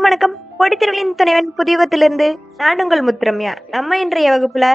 அனைவருக்கும் வணக்கம். பொடித்திருளின் துணைவன் புதியகத்திலிருந்து நான் உங்கள் முத்துரம்யா. நம்ம இன்றைய வகுப்புல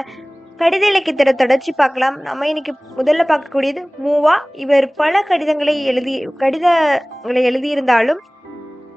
கடித இலக்கியத்தோட தொடர்ச்சி பார்க்கலாம். நம்ம இன்னைக்கு முதல்ல பார்க்கக்கூடியது மூவா. இவர் பல கடிதங்களை எழுதி கடிதங்களை எழுதியிருந்தாலும்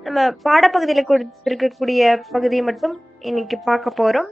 நம்ம பாடப்பகுதியில் கொடுத்திருக்கக்கூடிய பகுதியை மட்டும் இன்னைக்கு பார்க்க போறோம்.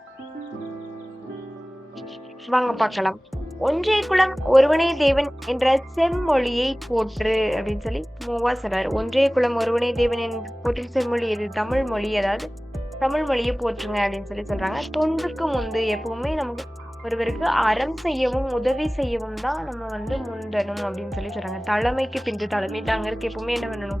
வாங்க பார்க்கலாம். ஒன்றே குலம் ஒருவனே தேவன் என்ற செம்மொழியை போற்று அப்படின்னு சொல்லி மூவா சொல்றாரு. ஒன்றே குலம் ஒருவனே தேவன் என்று போற்றும் செம்மொழி இது தமிழ் மொழி. அதாவது தமிழ் மொழியை போற்றுங்க அப்படின்னு சொல்லி சொல்றாங்க. தொன்றுக்கு முந்து எப்பவுமே நமக்கு ஒருவருக்கு அறம் செய்யவும் உதவி செய்யவும் தான் நம்ம வந்து முந்தணும் அப்படின்னு சொல்லி சொல்றாங்க. தலைமைக்கு பின்பு தலைமை தாங்கிறதுக்கு எப்பவுமே என்ன பண்ணணும்?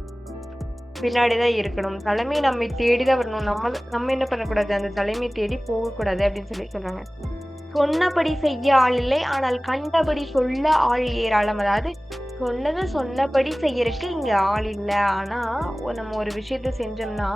பின்னாடிதான் இருக்கணும். தலைமை நம்மை தேடிதான் வரணும். நம்ம நம்ம என்ன பண்ணக்கூடாது? அந்த தலைமை தேடி போகக்கூடாது அப்படின்னு சொல்லி சொல்றாங்க. சொன்னபடி செய்ய ஆள் இல்லை. ஆனால் கண்டபடி சொல்ல ஆள் ஏராளம். அதாவது சொன்னதை சொன்னபடி செய்யறதுக்கு இங்க ஆள் இல்லை. ஆனா நம்ம ஒரு விஷயத்த செஞ்சோம்னா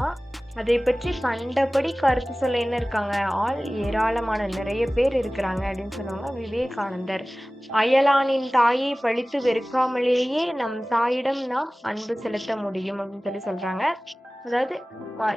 அதை பற்றி கண்டபடி கருத்து சொல்ல என்ன இருக்காங்க? ஆள் ஏராளமான நிறைய பேர் இருக்கிறாங்க அப்படின்னு சொன்னாங்க விவேகானந்தர். அயலானின் தாயை பழித்து வெறுக்காமலேயே நம் தாயிடம் நாம் அன்பு செலுத்த முடியும் அப்படின்னு சொல்லி சொல்றாங்க. அதாவது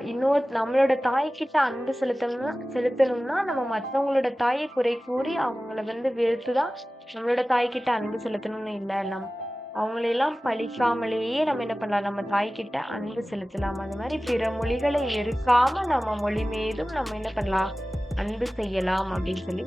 இன்னொரு நம்மளோட தாய்கிட்ட அன்பு செலுத்தணும்னா செலுத்தணும்னா நம்ம மற்றவங்களோட தாயை குறை கூறி அவங்கள வந்து வெறுத்து தான் நம்மளோட தாய்கிட்ட அன்பு செலுத்தணும்னு இல்லை நம் அவங்களையெல்லாம் பழிக்காமலேயே நம்ம என்ன பண்ணலாம்? நம்ம தாய்கிட்ட அன்பு செலுத்தலாம். அந்த மாதிரி பிற மொழிகளை வெறுக்காம நம்ம மொழி மீதும் நம்ம என்ன பண்ணலாம்? அன்பு செய்யலாம் அப்படின்னு சொல்லி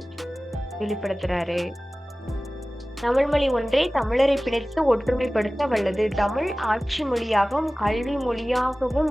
வெளிப்படுத்துறாரு. தமிழ் மொழி ஒன்றே தமிழரை பிணைத்து ஒற்றுமைப்படுத்த வல்லது. தமிழ் ஆட்சி மொழியாகவும் கல்வி மொழியாகவும்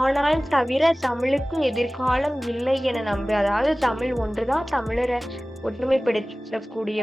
ஆனால் தவிர தமிழுக்கு எதிர்காலம் இல்லை என நம்பு. அதாவது தமிழ் ஒன்றுதான் தமிழரை ஒற்றுமைப்படுத்தக்கூடிய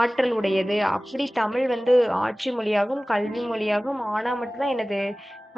ஆற்றல் உடையது. அப்படி தமிழ் வந்து ஆட்சி மொழியாகவும் கல்வி மொழியாகவும் ஆனால் மட்டும்தான் எனது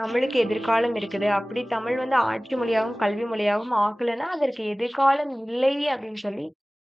தமிழுக்கு எதிர்காலம் இருக்குது. அப்படி தமிழ் வந்து ஆட்சி மொழியாகவும் கல்வி மொழியாகவும் ஆகலைன்னா அதற்கு எதிர்காலம் இல்லை அப்படின்னு சொல்லி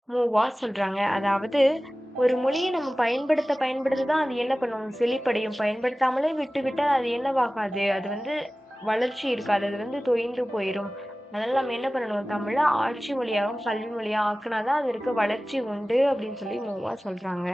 மூவா சொல்றாங்க. அதாவது ஒரு மொழியை நம்ம பயன்படுத்த பயன்படுத்த தான் அது என்ன பண்ணும்? செழிப்படையும். பயன்படுத்தாமலே விட்டுவிட்டால் அது என்னவாகாது? அது வந்து வளர்ச்சி இருக்காது. அது வந்து தொய்ந்து போயிடும் அதனால நம்ம என்ன பண்ணணும்? தமிழை ஆட்சி மொழியாகவும் கல்வி மொழியாக ஆக்குனாதான் அதற்கு வளர்ச்சி உண்டு அப்படின்னு சொல்லி மூவா சொல்றாங்க.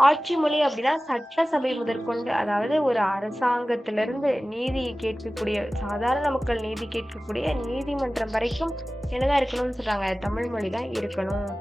ஆட்சி மொழி அப்படின்னா சட்டசபை முதற்கொண்டு அதாவது ஒரு அரசாங்கத்திலிருந்து நீதியை கேட்கக்கூடிய சாதாரண மக்கள் நீதி கேட்கக்கூடிய நீதிமன்றம் வரைக்கும் என்னதான் இருக்கணும்னு சொல்றாங்க. தமிழ் மொழி தான் இருக்கணும்.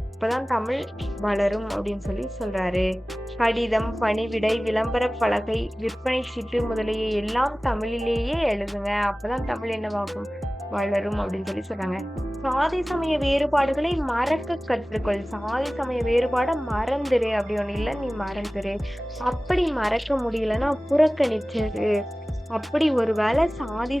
இப்பதான் தமிழ் வளரும் அப்படின்னு சொல்லி சொல்றாரு. கடிதம் பணிவிடை விளம்பர பலகை விற்பனை சீட்டு முதலிய எல்லாம் தமிழிலேயே எழுதுங்க. அப்பதான் தமிழ் என்னவாகும்? வளரும் அப்படின்னு சொல்லி சொல்றாங்க. சாதி சமய வேறுபாடுகளை மறக்க கற்றுக்கொள். சாதி சமய வேறுபாடை மறந்துரு அப்படி ஒன்று இல்லை நீ மறந்துரு. அப்படி மறக்க முடியலன்னா புறக்கணிச்சிரு. அப்படி ஒருவேளை சாதி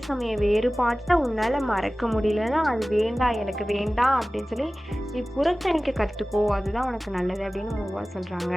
சமய வேறுபாட்டை உன்னால் மறக்க முடியலன்னா அது வேண்டாம் எனக்கு வேண்டாம் அப்படின்னு சொல்லி நீ புறக்கணிக்க கற்றுக்கோ அதுதான் உனக்கு நல்லது அப்படின்னு மூவா சொல்கிறாங்க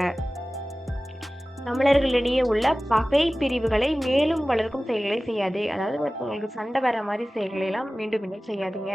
தமிழர்களிடையே உள்ள பகை பிரிவுகளை மேலும் வளர்க்கும் செயல்களை செய்யாதே. அதாவது உங்களுக்கு சண்டை வர மாதிரி செயல்களை எல்லாம் மீண்டும் மீண்டும் செய்யாதீங்க.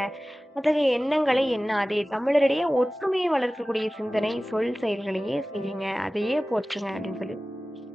அத்தகைய எண்ணங்களை எண்ணாதே. தமிழரிடையே ஒற்றுமையை வளர்க்கக்கூடிய சிந்தனை சொல் செயல்களையே செய்யுங்க. அதையே போற்றுங்க அப்படின்னு சொல்லி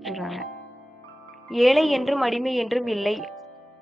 சொல்றாங்க. ஏழை என்றும் அடிமை என்றும் இல்லை.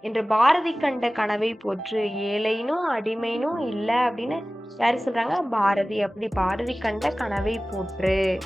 என்று பாரதி கண்ட கனவை போற்று. ஏழைனும் அடிமைனும் இல்லை அப்படின்னு யாரு சொல்றாங்க? பாரதி. அப்படி பாரதி கண்ட கனவை போற்று.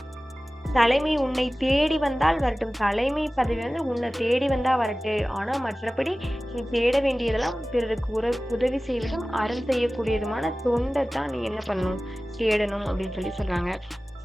தலைமை உன்னை தேடி வந்தால் வரட்டும். தலைமை பதவி வந்து உன்னை தேடி வந்தால் வரட்டு. ஆனால் மற்றபடி நீ தேட வேண்டியதெல்லாம் பிறருக்கு உற உதவி செய்வதும் அறம் செய்யக்கூடியதுமான தொண்டை தான் நீ என்ன பண்ணணும்? தேடணும் அப்படின்னு சொல்லி சொல்கிறாங்க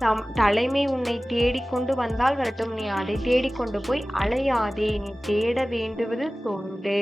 சம் தலைமை உன்னை தேடிக்கொண்டு வந்தால் வரட்டும். நீ அதை தேடிக்கொண்டு போய் அலையாதே. நீ தேட வேண்டுவது தொண்டு.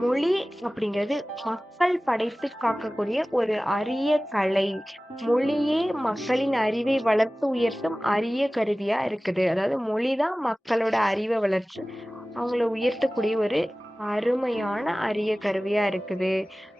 மொழி அப்படிங்கிறது மக்கள் படைத்து காக்கக்கூடிய ஒரு அரிய கலை. மொழியே மக்களின் அறிவை வளர்த்து உயர்த்தும் அரிய கருவியா இருக்குது. அதாவது மொழி தான் மக்களோட அறிவை வளர்த்து அவங்கள உயர்த்தக்கூடிய ஒரு அருமையான அரிய கருவியா இருக்குது.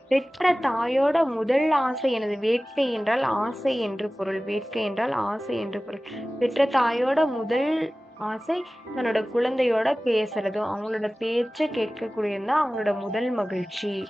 பெற்ற தாயோட முதல் ஆசை எனது வேட்கை என்றால் ஆசை என்று பொருள். வேட்கை என்றால் ஆசை என்று பொருள். பெற்ற தாயோட முதல் ஆசை தன்னோட குழந்தையோட பேசுறதும் அவங்களோட பேச்சை கேட்கக்கூடியது அவங்களோட முதல் மகிழ்ச்சி.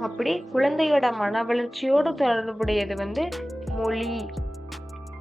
அப்படி குழந்தையோட மன வளர்ச்சியோடு தொடர்புடையது வந்து மொழி.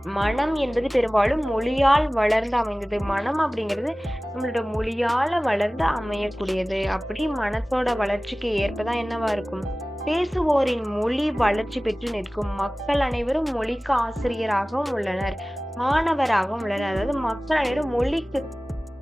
மனம் என்பது பெரும்பாலும் மொழியால் வளர்ந்து அமைந்தது. மனம் அப்படிங்கிறது நம்மளோட மொழியால வளர்ந்து அமையக்கூடியது. அப்படி மனத்தோட வளர்ச்சிக்கு ஏற்பதான் என்னவா இருக்கும்? பேசுவோரின் மொழி வளர்ச்சி பெற்று நிற்கும். மக்கள் அனைவரும் மொழிக்கு ஆசிரியராகவும் உள்ளனர். மாணவராகவும் உள்ளனர். அதாவது மக்கள் அனைவரும் மொழிக்கு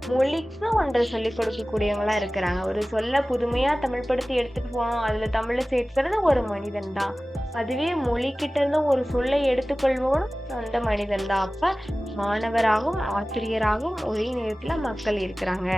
மொழிக்கு ஒன்றை சொல்லிக் கொடுக்கக்கூடியவங்களா இருக்கிறாங்க. ஒரு சொல்ல புதுமையா தமிழ் படுத்தி எடுத்துட்டு போவோம் அதுல தமிழை சேர்க்கிறது ஒரு மனிதன் தான் அதுவே மொழி கிட்ட இருந்து ஒரு சொல்லை எடுத்துக்கொள்வோனும் அந்த மனிதன் தான் அப்ப மாணவராகவும் ஆசிரியராகவும் ஒரே நேரத்துல மக்கள் இருக்கிறாங்க.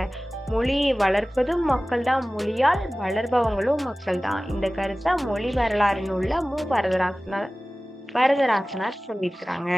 மொழியை வளர்ப்பதும் மக்கள் தான் மொழியால் வளர்பவங்களும் மக்கள் தான் இந்த கருத்தை மொழி வரலாறு உள்ள மு. வரதராசனார் வரதராசனார் சொல்லியிருக்கிறாங்க.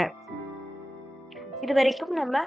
இது வரைக்கும் நம்ம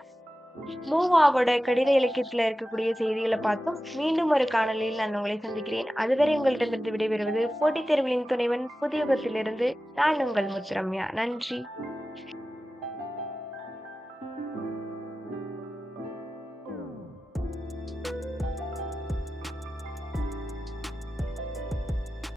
மூவாவோட கடித இலக்கியத்துல இருக்கக்கூடிய செய்திகளை பார்த்தோம். மீண்டும் ஒரு காணொலியில் நான் உங்களை சந்திக்கிறேன். அதுவரை உங்களிடமிருந்து விடைபெறுவது போட்டித் தேர்வுகளின் துணைவன் புதியகத்திலிருந்து நான் உங்கள் முத்துரம்யா. நன்றி.